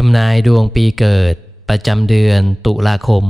ทำนายดวงปีเกิด ประจำเดือนตุลาคม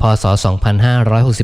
พศ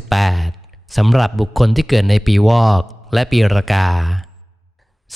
2568 สำหรับบุคคลที่เกิดในปีวอกและปีรากา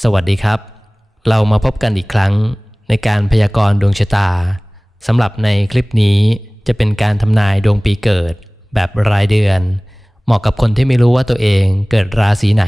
สวัสดีครับ เรามาพบกันอีกครั้งในการพยากรณ์ดวงชะตาสำหรับในคลิปนี้จะเป็นการทำนายดวงปีเกิด แบบรายเดือน เหมาะกับคนที่ไม่รู้ว่าตัวเองเกิดราศีไหน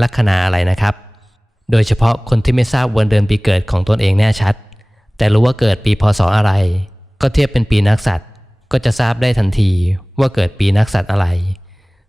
ลัคนาอะไรนะครับ โดยเฉพาะคนที่ไม่ทราบวันเดือนปีเกิดของตนเองแน่ชัด แต่รู้ว่าเกิดปีพศอะไร ก็เทียบเป็นปีนักษัตว์ก็จะทราบได้ทันทีว่าเกิดปีนักษัตว์อะไร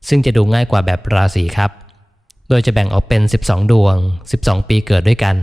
ซึ่งจะดูง่ายกว่าแบบราศีครับ โดยจะแบ่งออกเป็น 12 ดวง 12 ปีเกิดด้วยกัน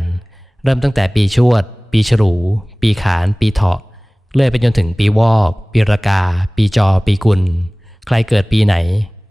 เริ่มตั้งแต่ปีชวด ปีฉลู ปีขาน ปีเถาะเลื่อยไปจนถึงปีวอก ปีรากา ปีจอ ปีกุล ใครเกิดปีไหน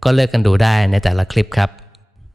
ก็เลือกกันดูได้ในแต่ละคลิปครับ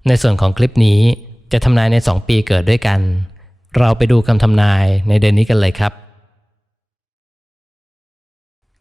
ในส่วนของคลิปนี้จะทำนายใน 2 ปีเกิดด้วยกัน เราไปดูคำทำนายในเดือนนี้กันเลยครับ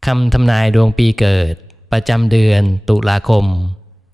คำทำนายดวงปีเกิด ประจำเดือนตุลาคม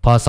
พศ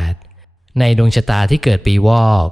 2568 ในดวงชะตาที่เกิดปีวอก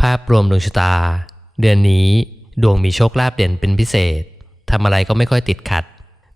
ภาพรวมดวงชะตา เดือนนี้ดวงมีโชคลาภเด่นเป็นพิเศษทำอะไรก็ไม่ค่อยติดขัด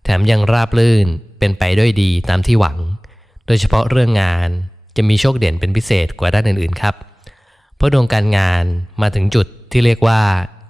แถมยังราบรื่นเป็นไปด้วยดีตามที่หวัง โดยเฉพาะเรื่องงานจะมีโชคเด่นเป็นพิเศษกว่าด้านอื่นๆครับ เพราะดวงการงานมาถึงจุดที่เรียกว่า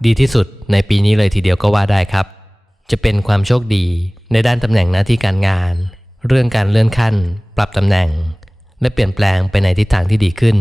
ดีที่สุดในปีนี้เลยทีเดียวก็ว่าได้ครับ จะเป็นความโชคดีในด้านตำแหน่งหน้าที่การงาน เรื่องการเลื่อนขั้น ปรับตำแหน่ง และเปลี่ยนแปลงไปในทิศทางที่ดีขึ้น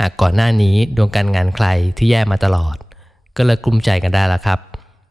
หากก่อนหน้านี้ดวงการงานใครที่แย่มาตลอด ก็เลิกลุ้มใจกันได้แล้วครับ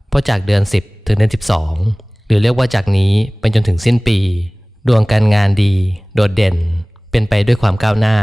เพราะจากเดือน 10 ถึงเดือน 12 หรือเรียกว่าจากนี้ไปจนถึงสิ้นปี ดวงการงานดี โดดเด่น เป็นไปด้วยความก้าวหน้า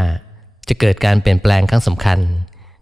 จะเกิดการเปลี่ยนแปลงครั้งสำคัญ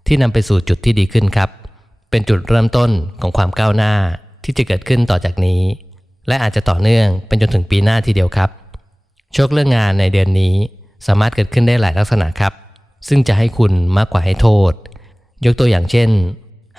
ที่นำไปสู่จุดที่ดีขึ้นครับ เป็นจุดเริ่มต้นของความก้าวหน้าที่จะเกิดขึ้นต่อจากนี้ และอาจจะต่อเนื่องเป็นจนถึงปีหน้าทีเดียวครับ โชคเรื่องงานในเดือนนี้สามารถเกิดขึ้นได้หลายลักษณะครับ ซึ่งจะให้คุณมากกว่าให้โทษ ยกตัวอย่างเช่น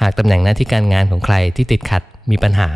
หากตำแหน่งหน้าที่การงานของใครที่ติดขัดมีปัญหา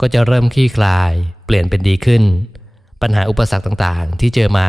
ก็จะเริ่มคลี่คลาย เปลี่ยนเป็นดีขึ้น ปัญหาอุปสรรคต่างๆ ที่เจอมา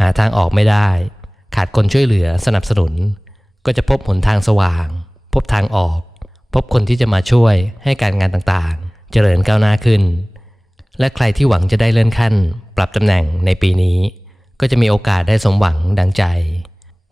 หาทางออกไม่ได้ ขาดคนช่วยเหลือสนับสนุน ก็จะพบหนทางสว่าง พบทางออก พบคนที่จะมาช่วยให้การงานต่างๆ เจริญก้าวหน้าขึ้น และใครที่หวังจะได้เลื่อนขั้น ปรับตำแหน่งในปีนี้ ก็จะมีโอกาสได้สมหวังดังใจ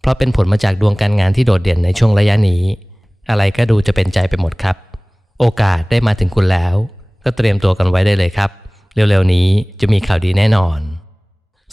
เพราะเป็นผลมาจากดวงการงานที่โดดเด่นในช่วงระยะนี้ อะไรก็ดูจะเป็นใจไปหมดครับ โอกาสได้มาถึงคุณแล้ว ก็เตรียมตัวกันไว้ได้เลยครับ เร็วๆนี้จะมีข่าวดีแน่นอน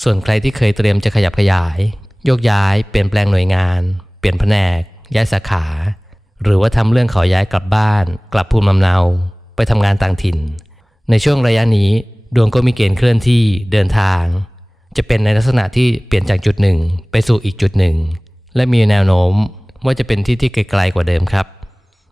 ส่วนใครที่เคยเตรียมจะขยับขยาย โยกย้ายเปลี่ยนแปลงหน่วยงาน เปลี่ยนแผนก ย้ายสาขา หรือว่าทำเรื่องขอย้ายกลับบ้าน กลับภูมิลำเนา ไปทำงานต่างถิ่น ในช่วงระยะนี้ดวงก็มีเกณฑ์เคลื่อนที่เดินทาง จะเป็นในลักษณะที่เปลี่ยนจากจุดหนึ่งไปสู่อีกจุดหนึ่ง และมีแนวโน้มว่าจะเป็นที่ที่ไกลๆกว่าเดิมครับ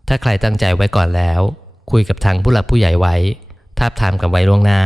ถ้าใครตั้งใจไว้ก่อนแล้ว คุยกับทางผู้หลักผู้ใหญ่ไว้ทาบทามกันไว้ล่วงหน้า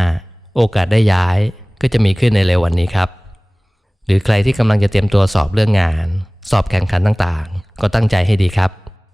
โอกาสได้ย้ายก็จะมีขึ้นในเร็ววันนี้ครับ หรือใครที่กำลังจะเตรียมตัวสอบเรื่องงาน สอบแข่งขันต่างๆ ก็ตั้งใจให้ดีครับ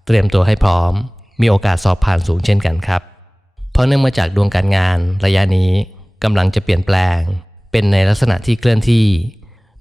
เตรียมตัวให้พร้อม มีโอกาสสอบผ่านสูงเช่นกันครับ เพราะเนื่องมาจากดวงการงานระยะนี้กำลังจะเปลี่ยนแปลง เป็นในลักษณะที่เคลื่อนที่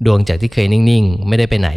ดวงจากที่เคยนิ่งๆ ไม่ได้ไปไหน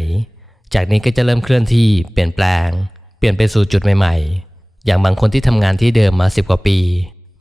จากนี้ก็จะเริ่มเคลื่อนที่เปลี่ยนแปลง เปลี่ยนไปสู่จุดใหม่ๆ อย่างบางคนที่ทำงานที่เดิมมา 10 กว่าปี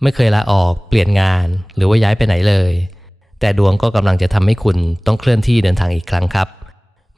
ไม่เคยลาออก เปลี่ยนงาน หรือว่าย้ายไปไหนเลย แต่ดวงก็กำลังจะทำให้คุณต้องเคลื่อนที่เดินทางอีกครั้งครับ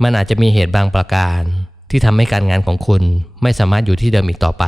มันอาจจะมีเหตุบางประการ ที่ทำให้การงานของคุณไม่สามารถอยู่ที่เดิมอีกต่อไป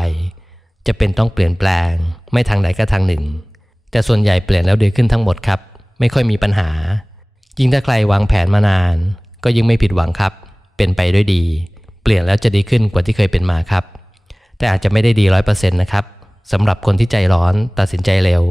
จะเป็นต้องเปลี่ยนแปลง ไม่ทางใดก็ทางหนึ่ง แต่ส่วนใหญ่เปลี่ยนแล้วดีขึ้นทั้งหมดครับ ไม่ค่อยมีปัญหา ยิ่งถ้าใครวางแผนมานาน ก็ยิ่งไม่ผิดหวังครับ เป็นไปด้วยดี เปลี่ยนแล้วจะดีขึ้นกว่าที่เคยเป็นมาครับ แต่อาจจะไม่ได้ดีร้อยเปอร์เซ็นต์นะครับสำหรับคนที่ใจร้อนตัดสินใจเร็ว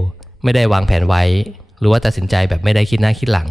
ไม่ได้วางแผนไว้ หรือว่าตัดสินใจแบบไม่ได้คิดหน้าคิดหลัง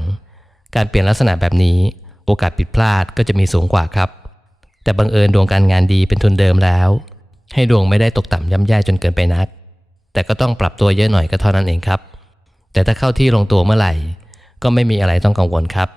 การเปลี่ยนลักษณะแบบนี้ โอกาสผิดพลาดก็จะมีสูงกว่าครับ แต่บังเอิญดวงการงานดีเป็นทุนเดิมแล้ว ให้ดวงไม่ได้ตกต่ำย่ำแย่จนเกินไปนัก แต่ก็ต้องปรับตัวเยอะหน่อยก็เท่านั้นเองครับ แต่ถ้าเข้าที่ลงตัวเมื่อไหร่ ก็ไม่มีอะไรต้องกังวลครับ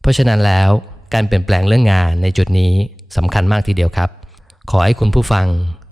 เพราะฉะนั้นแล้วการเปลี่ยนแปลงเรื่องงานในจุดนี้สำคัญมากทีเดียวครับ ขอให้คุณผู้ฟัง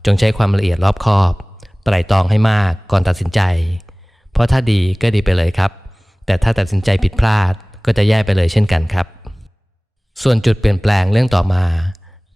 จงใช้ความละเอียดรอบคอบ ไตร่ตรองให้มากก่อนตัดสินใจ เพราะถ้าดีก็ดีไปเลยครับ แต่ถ้าตัดสินใจผิดพลาดก็จะแย่ไปเลยเช่นกันครับ ส่วนจุดเปลี่ยนแปลงเรื่องต่อมา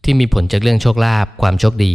ที่มีผลจากเรื่องโชคลาภความโชคดี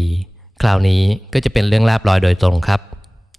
คราวนี้ก็จะเป็นเรื่องลาบลอยโดยตรงครับ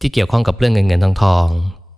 ที่เกี่ยวข้องกับเรื่องเงินเงินทองทอง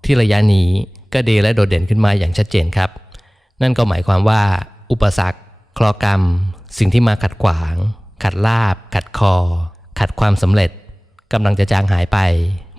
ที่ระยะนี้ก็ดีและโดดเด่นขึ้นมาอย่างชัดเจนครับ นั่นก็หมายความว่า อุปสรรคคลอกรรม สิ่งที่มาขัดขวาง ขัดลาบ ขัดคอ ขัดความสำเร็จกำลังจะจางหายไป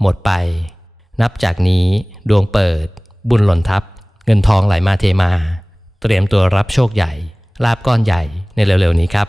หมดไป นับจากนี้ดวงเปิด บุญหล่นทับ เงินทองไหลมาเทมา เตรียมตัวรับโชคใหญ่ ลาบก้อนใหญ่ในเร็วๆนี้ครับ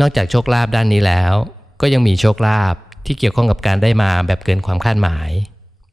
นอกจากโชคลาภด้านนี้แล้ว ก็ยังมีโชคลาภที่เกี่ยวข้องกับการได้มาแบบเกินความคาดหมาย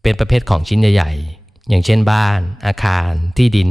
เป็นประเภทของชิ้นใหญ่ๆ อย่างเช่นบ้าน อาคาร ที่ดิน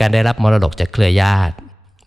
การได้รับมรดกจากเครือญาติ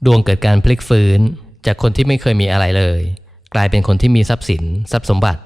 ดวงเกิดการพลิกฟื้น จากคนที่ไม่เคยมีอะไรเลย กลายเป็นคนที่มีทรัพย์สิน ทรัพย์สมบัติ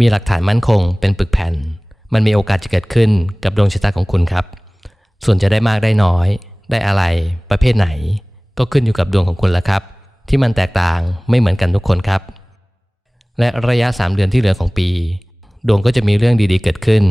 มีหลักฐานมั่นคงเป็นปึกแผ่น มันมีโอกาสจะเกิดขึ้นกับดวงชะตาของคุณครับ ส่วนจะได้มากได้น้อย ได้อะไร ประเภทไหน ก็ขึ้นอยู่กับดวงของคุณละครับ ที่มันแตกต่างไม่เหมือนกันทุกคนครับ และระยะ 3 เดือนที่เหลือของปี ดวงก็จะมีเรื่องดีๆ เกิดขึ้น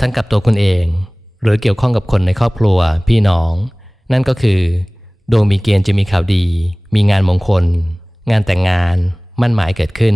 ทั้งกับตัวคุณเอง หรือเกี่ยวข้องกับคนในครอบครัว พี่น้อง นั่นก็คือ ดวงมีเกณฑ์จะมีข่าวดี มีงานมงคล งานแต่งงาน มั่นหมายเกิดขึ้น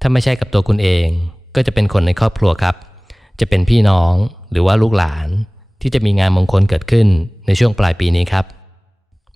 ถ้าไม่ใช่กับตัวคุณเอง ก็จะเป็นคนในครอบครัวครับ จะเป็นพี่น้องหรือว่าลูกหลานที่จะมีงานมงคลเกิดขึ้นในช่วงปลายปีนี้ครับ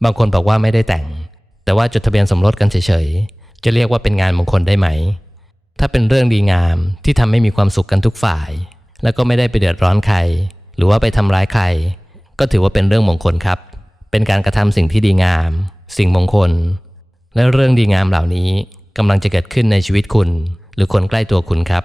บางคนบอกว่าไม่ได้แต่ง แต่ว่าจดทะเบียนสมรสกันเฉยๆ จะเรียกว่าเป็นงานมงคลได้ไหม ถ้าเป็นเรื่องดีงามที่ทำให้มีความสุขกันทุกฝ่าย แล้วก็ไม่ได้ไปเดือดร้อนใคร หรือว่าไปทำร้ายใคร ก็ถือว่าเป็นเรื่องมงคลครับ เป็นการกระทำสิ่งที่ดีงาม สิ่งมงคล และเรื่องดีงามเหล่านี้กำลังจะเกิดขึ้นในชีวิตคุณ หรือคนใกล้ตัวคุณครับ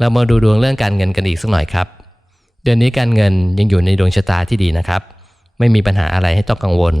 เรามาดูดวงเรื่องการเงินกันอีกสักหน่อยครับ เดือนนี้การเงินยังอยู่ในดวงชะตาที่ดีนะครับ ไม่มีปัญหาอะไรให้ต้องกังวล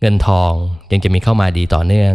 เงินทองยังจะมีเข้ามาดีต่อเนื่อง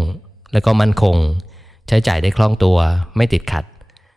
และก็มั่นคง ใช้จ่ายได้คล่องตัว ไม่ติดขัด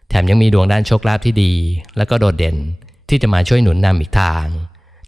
แถมยังมีดวงด้านโชคลาภที่ดี และก็โดดเด่นที่จะมาช่วยหนุนนำอีกทาง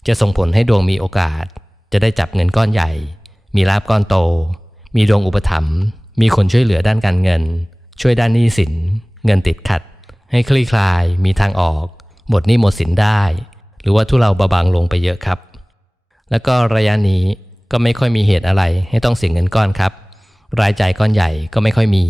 จะส่งผลให้ดวงมีโอกาส จะได้จับเงินก้อนใหญ่ มีลาบก้อนโต มีดวงอุปถัมภ์มีคนช่วยเหลือด้านการเงิน ช่วยด้านหนี้สิน เงินติดขัด ให้คลี่คลายมีทางออก หมดหนี้หมดสินได้ หรือว่าทุเลาเบาบางลงไปเยอะครับ แล้วก็ระยะนี้ก็ไม่ค่อยมีเหตุอะไรให้ต้องเสียเงินก้อนครับ รายจ่ายก้อนใหญ่ก็ไม่ค่อยมี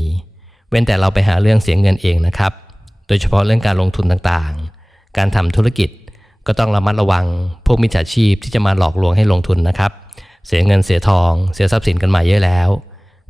เว้นแต่เราไปหาเรื่องเสียเงินเองนะครับ โดยเฉพาะเรื่องการลงทุนต่างๆ การทำธุรกิจก็ต้องระมัดระวังพวกมิจฉาชีพที่จะมาหลอกลวงให้ลงทุนนะครับ เสียเงินเสียทอง เสียทรัพย์สินกันมาเยอะแล้ว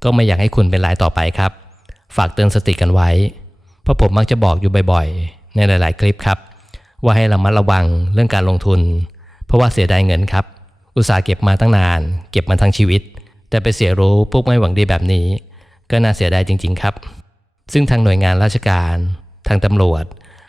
ก็ไม่อยากให้คุณเป็นรายต่อไปครับ ฝากเตือนสติกันไว้ เพราะผมมักจะบอกอยู่บ่อยๆ ในหลาย ๆ คลิปครับ ว่าให้ระมัดระวังเรื่องการลงทุน เพราะว่าเสียดายเงินครับ อุตสาห์เก็บมาตั้งนาน เก็บมาทั้งชีวิต แต่ไปเสียรู้ปุ๊บไม่หวังดีแบบนี้ ก็น่าเสียดายจริง ๆ ครับ ซึ่งทางหน่วยงานราชการ ทางตำรวจ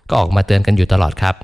ก็ออกมาเตือนกันอยู่ตลอดครับ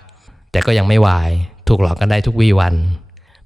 แต่ก็ยังไม่วายถูกหลอกกันได้ทุกวี่วัน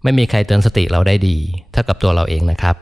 ไม่มีใครเตือนสติเราได้ดีเท่ากับตัวเราเองนะครับ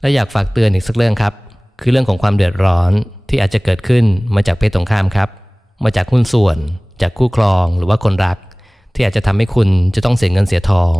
และอยากฝากเตือนอีกสักเรื่องครับ คือเรื่องของความเดือดร้อน ที่อาจจะเกิดขึ้นมาจากเพศตรงข้ามครับ มาจากหุ้นส่วน จากคู่ครองหรือว่าคนรัก ที่อาจจะทำให้คุณจะต้องเสียเงินเสียทอง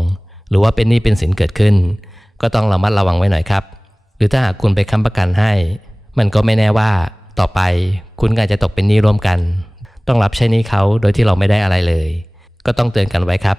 หรือว่าเป็นหนี้เป็นสินเกิดขึ้น ก็ต้องระมัดระวังไว้หน่อยครับ หรือถ้าหากคุณไปค้ำประกันให้ มันก็ไม่แน่ว่าต่อไปคุณก็อาจจะตกเป็นหนี้ร่วมกัน ต้องรับใช้หนี้เขาโดยที่เราไม่ได้อะไรเลย ก็ต้องเตือนกันไว้ครับ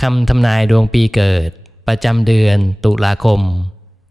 คำทำนายดวงปีเกิด ประจำเดือนตุลาคม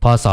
พศ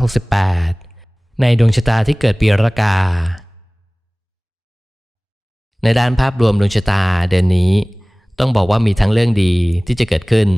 2568 ในดวงชะตาที่เกิดปีรากา ในด้านภาพรวมดวงชะตาเดือนนี้ ต้องบอกว่ามีทั้งเรื่องดีที่จะเกิดขึ้น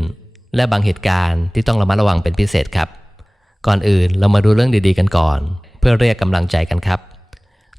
และบางเหตุการณ์ที่ต้องระมัดระวังเป็นพิเศษครับ ก่อนอื่นเรามาดูเรื่องดีๆกันก่อน เพื่อเรียกกำลังใจกันครับ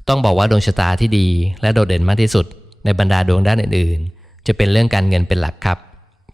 ต้องบอกว่าดวงชะตาที่ดีและโดดเด่นมากที่สุด ในบรรดาดวงด้านอื่นๆ จะเป็นเรื่องการเงินเป็นหลักครับ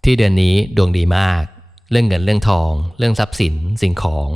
ที่เดือนนี้ดวงดีมาก เรื่องเงินเรื่องทอง เรื่องทรัพย์สิน สิ่งของ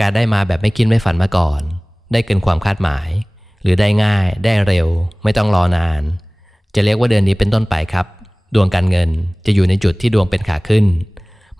การได้มาแบบไม่คิดไม่ฝันมาก่อน ได้เกินความคาดหมาย หรือได้ง่ายได้เร็ว ไม่ต้องรอนาน จะเรียกว่าเดือนนี้เป็นต้นไปครับ ดวงการเงินจะอยู่ในจุดที่ดวงเป็นขาขึ้น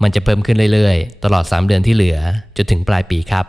มันจะเพิ่มขึ้นเรื่อยๆ ตลอด 3 เดือนที่เหลือจนถึงปลายปีครับ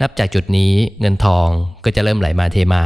นับจากจุดนี้เงินทองก็จะเริ่มไหลมาเทมา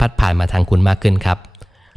พัดผ่านมาทางคุณมากขึ้นครับ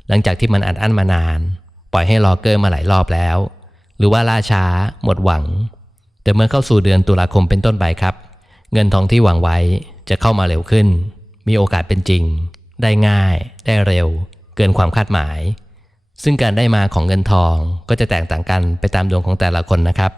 หลังจากที่มันอัดอั้นมานาน ปล่อยให้รอเกอร์มาหลายรอบแล้ว หรือว่าล่าช้า หมดหวัง แต่เมื่อเข้าสู่เดือนตุลาคมเป็นต้นไปครับ เงินทองที่หวังไว้จะเข้ามาเร็วขึ้น มีโอกาสเป็นจริง ได้ง่าย ได้เร็ว เกินความคาดหมาย ซึ่งการได้มาของเงินทองก็จะแตกต่างกันไปตามดวงของแต่ละคนนะครับ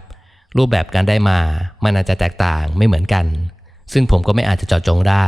รูปแบบการได้มามันอาจจะแตกต่างไม่เหมือนกัน ซึ่งผมก็ไม่อาจจะเจาะจงได้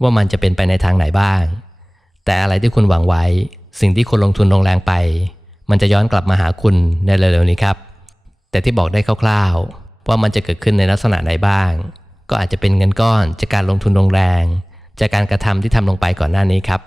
ว่ามันจะเป็นไปในทางไหนบ้าง แต่อะไรที่คุณหวังไว้ สิ่งที่คุณลงทุนลงแรงไป มันจะย้อนกลับมาหาคุณในเร็วๆนี้ครับ แต่ที่บอกได้คร่าวๆ ว่ามันจะเกิดขึ้นในลักษณะไหนบ้าง ก็อาจจะเป็นเงินก้อนจากการลงทุนลงแรง จากการกระทำที่ทำลงไปก่อนหน้านี้ครับ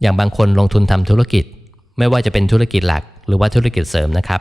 อย่างบางคนลงทุนทำธุรกิจ ไม่ว่าจะเป็นธุรกิจหลัก หรือว่าธุรกิจเสริมนะครับ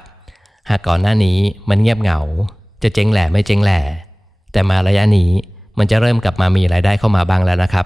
หากก่อนหน้านี้มันเงียบเหงา จะเจ๊งแหล่ไม่เจ๊งแหล่ แต่มาระยะนี้มันจะเริ่มกลับมามีรายได้เข้ามาบ้างแล้วนะครับ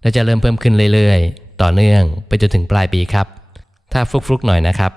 และจะเริ่มเพิ่มขึ้นเรื่อยๆ ต่อเนื่องไปจนถึงปลายปีครับ ถ้าฟลุกๆหน่อยนะครับ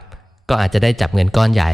ก็อาจจะได้จับเงินก้อนใหญ่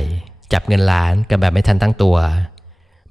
จับเงินล้านกันแบบไม่ทันตั้งตัว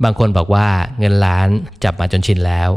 บางคนบอกว่าเงินล้านจับมาจนชินแล้ว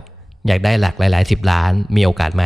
อยากได้หลักหลายๆสิบล้านมีโอกาสไหม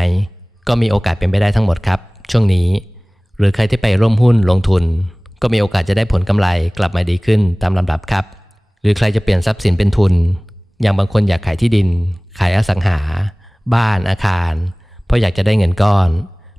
ก็มีโอกาสเป็นไปได้ทั้งหมดครับ ช่วงนี้ หรือใครที่ไปร่วมหุ้นลงทุน ก็มีโอกาสจะได้ผลกำไรกลับมาดีขึ้นตามลำดับครับ หรือใครจะเปลี่ยนทรัพย์สินเป็นทุน อย่างบางคนอยากขายที่ดิน ขายอสังหา บ้านอาคาร เพราะอยากจะได้เงินก้อน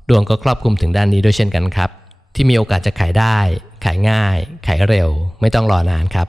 ดวงก็ครอบคลุมถึงด้านนี้ด้วยเช่นกันครับ ที่มีโอกาสจะขายได้ ขายง่าย ขายเร็ว ไม่ต้องรอนานครับ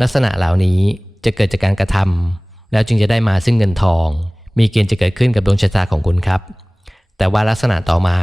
ลักษณะเหล่านี้จะเกิดจากการกระทำแล้วจึงจะได้มาซึ่งเงินทอง มีเกณฑ์จะเกิดขึ้นกับดวงชะตาของคุณครับ แต่ว่าลักษณะต่อมา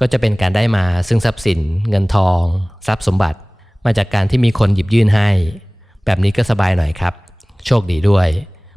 ก็จะเป็นการได้มาซึ่งทรัพย์สิน เงินทอง ทรัพย์สมบัติ มาจากการที่มีคนหยิบยื่นให้ แบบนี้ก็สบายหน่อยครับ โชคดีด้วย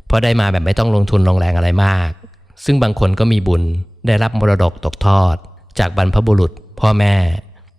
เพราะได้มาแบบไม่ต้องลงทุนลงแรงอะไรมาก ซึ่งบางคนก็มีบุญได้รับมรดกตกทอด จากบรรพบุรุษ พ่อแม่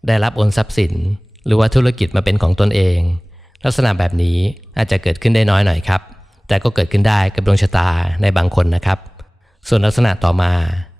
ได้รับโอนทรัพย์สิน หรือว่าธุรกิจมาเป็นของตนเอง ลักษณะแบบนี้อาจจะเกิดขึ้นได้น้อยหน่อยครับ แต่ก็เกิดขึ้นได้กับดวงชะตาในบางคนนะครับ ส่วนลักษณะต่อมา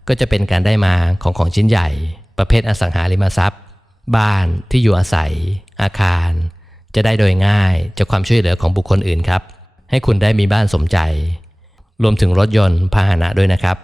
ก็จะเป็นการได้มาของของชิ้นใหญ่ ประเภทอสังหาริมทรัพย์ บ้านที่อยู่อาศัย อาคาร จะได้โดยง่ายจากความช่วยเหลือของบุคคลอื่นครับ ให้คุณได้มีบ้านสมใจ รวมถึงรถยนต์พาหนะด้วยนะครับ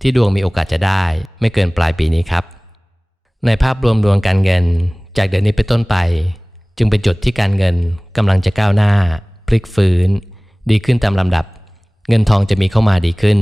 ที่ดวงมีโอกาสจะได้ไม่เกินปลายปีนี้ครับ ในภาพรวมดวงการเงิน จากเดือนนี้เป็นต้นไป จึงเป็นจุดที่การเงินกำลังจะก้าวหน้า พลิกฟื้น ดีขึ้นตามลำดับ เงินทองจะมีเข้ามาดีขึ้น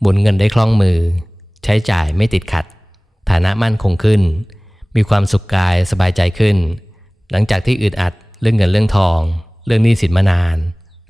หมุนเงินได้คล่องมือ ใช้จ่ายไม่ติดขัด ฐานะมั่นคงขึ้น มีความสุขกายสบายใจขึ้น หลังจากที่อึดอัดเรื่องเงินเรื่องทอง เรื่องหนี้สินมานาน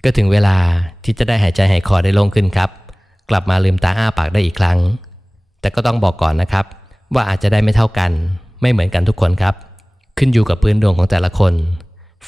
ก็ถึงเวลาที่จะได้หายใจหายคอได้โล่งขึ้นครับ กลับมาลืมตาอ้าปากได้อีกครั้ง แต่ก็ต้องบอกก่อนนะครับ ว่าอาจจะได้ไม่เท่ากัน ไม่เหมือนกันทุกคนครับ ขึ้นอยู่กับพื้นดวงของแต่ละคน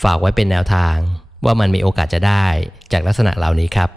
ฝากไว้เป็นแนวทาง ว่ามันมีโอกาสจะได้จากลักษณะเหล่านี้ครับ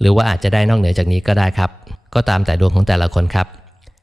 หรือว่าอาจจะได้นอกเหนือจากนี้ก็ได้ครับ ก็ตามแต่ดวงของแต่ละคนครับ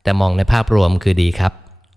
แต่มองในภาพรวมคือดีครับ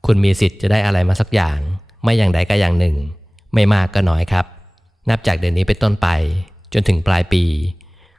คุณมีสิทธิ์จะได้อะไรมาสักอย่าง ไม่อย่างใดก็อย่างหนึ่ง ไม่มากก็น้อยครับ นับจากเดือนนี้เป็นต้นไป จนถึงปลายปี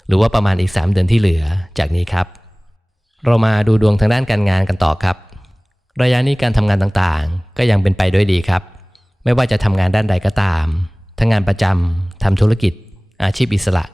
หรือว่าประมาณอีก 3 เดือนที่เหลือจากนี้ครับ เรามาดูดวงทางด้านการงานกันต่อครับ ระยะนี้การทำงานต่างๆ ก็ยังเป็นไปด้วยดีครับ ไม่ว่าจะทำงานด้านใดก็ตาม ทั้งงานประจำทำธุรกิจ อาชีพอิสระ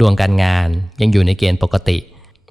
ดวงการงานยังอยู่ในเกณฑ์ปกติ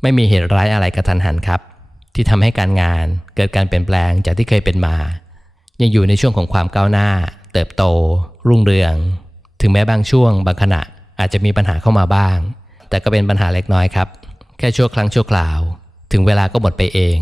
ไม่มีเหตุร้ายอะไรกระทันหันครับ ที่ทำให้การงานเกิดการเปลี่ยนแปลงจากที่เคยเป็นมา ยังอยู่ในช่วงของความก้าวหน้า เติบโต รุ่งเรือง ถึงแม้บางช่วง บางขณะอาจจะมีปัญหาเข้ามาบ้าง แต่ก็เป็นปัญหาเล็กน้อยครับ แค่ชั่วครั้งชั่วคราว ถึงเวลาก็หมดไปเอง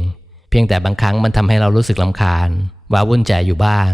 เพียงแต่บางครั้งมันทำให้เรารู้สึกลำคาญว้าวุ่นใจอยู่บ้าง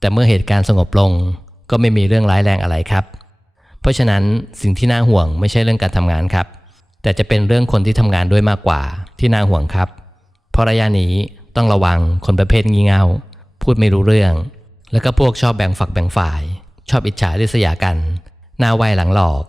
แต่เมื่อเหตุการณ์สงบลง ก็ไม่มีเรื่องร้ายแรงอะไรครับ เพราะฉะนั้นสิ่งที่น่าห่วงไม่ใช่เรื่องการทำงานครับ แต่จะเป็นเรื่องคนที่ทำงานด้วยมากกว่าที่น่าห่วงครับ เพราะระยะนี้ต้องระวังคนประเภทงี่เง่าพูดไม่รู้เรื่อง แล้วก็พวกชอบแบ่งฝักแบ่งฝ่าย ชอบอิจฉาริษยากันหน้าไหวหลังหลอก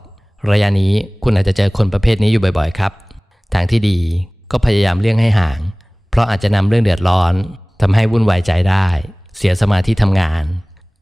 ระยะนี้คุณอาจจะเจอคนประเภทนี้อยู่บ่อยๆครับ ทางที่ดีก็พยายามเลี่ยงให้ห่าง เพราะอาจจะนำเรื่องเดือดร้อนทำให้วุ่นวายใจได้ เสียสมาธิทำงาน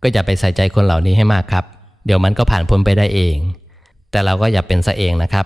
ก็อย่าไปใส่ใจคนเหล่านี้ให้มากครับ เดี๋ยวมันก็ผ่านพ้นไปได้เอง แต่เราก็อย่าเป็นซะเองนะครับ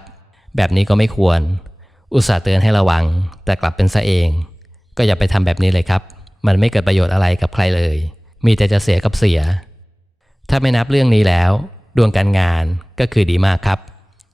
แบบนี้ก็ไม่ควร อุตส่าห์เตือนให้ระวัง แต่กลับเป็นซะเอง ก็อย่าไปทำแบบนี้เลยครับ มันไม่เกิดประโยชน์อะไรกับใครเลย มีแต่จะเสียกับเสีย ถ้าไม่นับเรื่องนี้แล้ว ดวงการงานก็คือดีมากครับ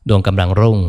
ดวงกำลังรุ่ง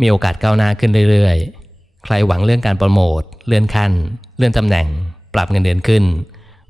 มีโอกาสก้าวหน้าขึ้นเรื่อยๆ ใครหวังเรื่องการโปรโมทเลื่อนขั้น เลื่อนตำแหน่ง ปรับเงินเดือนขึ้น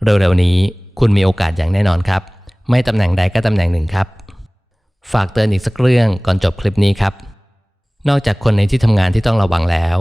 เร็วๆนี้คุณมีโอกาสอย่างแน่นอนครับ ไม่ตำแหน่งใดก็ตำแหน่งหนึ่งครับ ฝากเตือนอีกสักเรื่องก่อนจบคลิปนี้ครับ นอกจากคนในที่ทำงานที่ต้องระวังแล้ว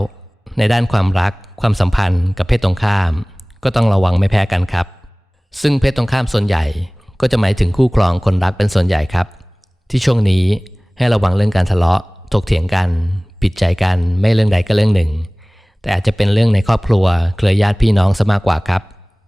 ในด้านความรัก ความสัมพันธ์กับเพศตรงข้าม ก็ต้องระวังไม่แพ้กันครับ ซึ่งเพศตรงข้ามส่วนใหญ่ก็จะหมายถึงคู่ครองคนรักเป็นส่วนใหญ่ครับ ที่ช่วงนี้ให้ระวังเรื่องการทะเลาะ ถกเถียงกัน ผิดใจกัน ไม่เรื่องใดก็เรื่องหนึ่ง แต่อาจจะเป็นเรื่องในครอบครัว เครือญาติพี่น้องซะมากกว่าครับ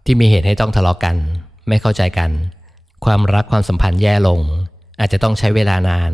ที่มีเหตุให้ต้องทะเลาะกัน ไม่เข้าใจกัน ความรักความสัมพันธ์แย่ลง อาจจะต้องใช้เวลานาน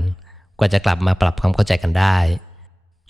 กว่าจะกลับมาปรับความเข้าใจกันได้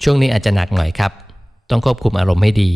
ช่วงนี้อาจจะหนักหน่อยครับ ต้องควบคุมอารมณ์ให้ดี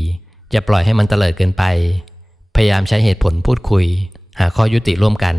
อย่าปล่อยให้มันเตลิดเกินไป พยายามใช้เหตุผลพูดคุย หาข้อยุติร่วมกัน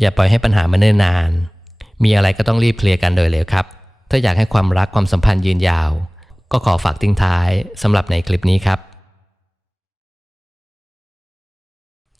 อย่าปล่อยให้ปัญหามันเนิ่นนาน มีอะไรก็ต้องรีบเคลียร์กันโดยเร็วครับ ถ้าอยากให้ความรักความสัมพันธ์ยืนยาว ก็ขอฝากทิ้งท้ายสำหรับในคลิปนี้ครับ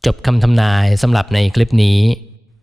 จบคำทำนายสำหรับในคลิปนี้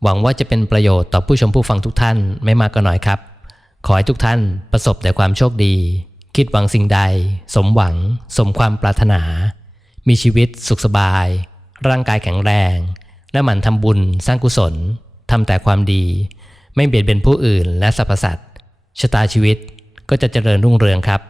หวังว่าจะเป็นประโยชน์ต่อผู้ชมผู้ฟังทุกท่านไม่มากก็น้อยครับ ขอให้ทุกท่านประสบแต่ความโชคดี คิดหวังสิ่งใด สมหวัง สมความปรารถนา มีชีวิตสุขสบาย ร่างกายแข็งแรง และหมั่นทำบุญสร้างกุศลทำแต่ความดี ไม่เบียดเบียนผู้อื่นและสรรพสัตว์ชะตาชีวิตก็จะเจริญรุ่งเรืองครับ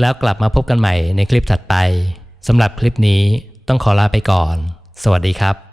แล้วกลับมาพบกันใหม่ในคลิปถัดไปสำหรับคลิปนี้ต้องขอลาไปก่อน สวัสดีครับ